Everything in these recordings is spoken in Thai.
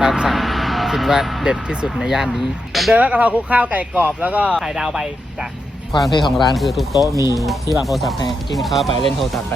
ตามสั่งคิดว่าเด็ดที่สุดในย่านนี้เหมือนเดิมกะเพราคลุกข้าวไก่กรอบแล้วก็ไข่ดาวใบจ้ะความเท่ของร้านคือทุกโต๊ะมีที่วางโทรศัพท์ให้กินข้าวไปเล่นโทรศัพท์ไป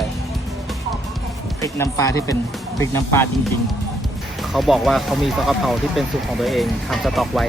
พริกน้ำปลาที่เป็นพริกน้ำปลาจริง ๆ เขาบอกว่าเขามีซอสกะเพราที่เป็นสูตรของตัวเองทำสต็อกไว้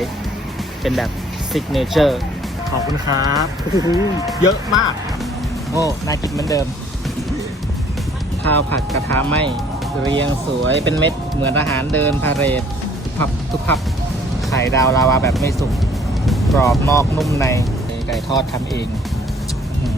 เป็นแบบซิกเนเจอร์ขอบคุณครับโอ้โหเยอะมาก โอ้น่ากินเหมือนเดิม ข้าวผัดกระทะไหมเรียงสวยเป็นเม็ดเหมือนอาหารเดินพาเหรดทุก พับทุกพับไข่ดาวลาวาแบบไม่สุกกรอบนอกนุ่มในไก่ทอดทำเองอืม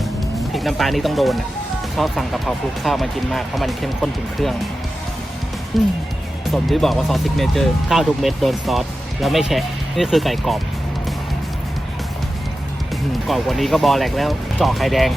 พริกน้ำปลานี่ต้องโดนอะชอบสั่งกะเพราคลุกข้าวมากินมากเพราะมันเข้มข้นถึงเครื่องอืมสมที่บอกว่าซอสซิกเนเจอร์ข้าวทุกเม็ดโดนซอสแล้วไม่แฉะนี่คือไก่กรอบอื้อหือกรอบกว่านี้ก็บอแหลกแล้วเจาะไข่แดง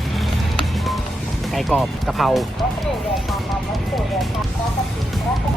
ไก่กรอบกะเพรา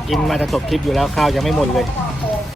กินมาจะจบคลิปอยู่แล้วข้าวยังไม่หมดเลย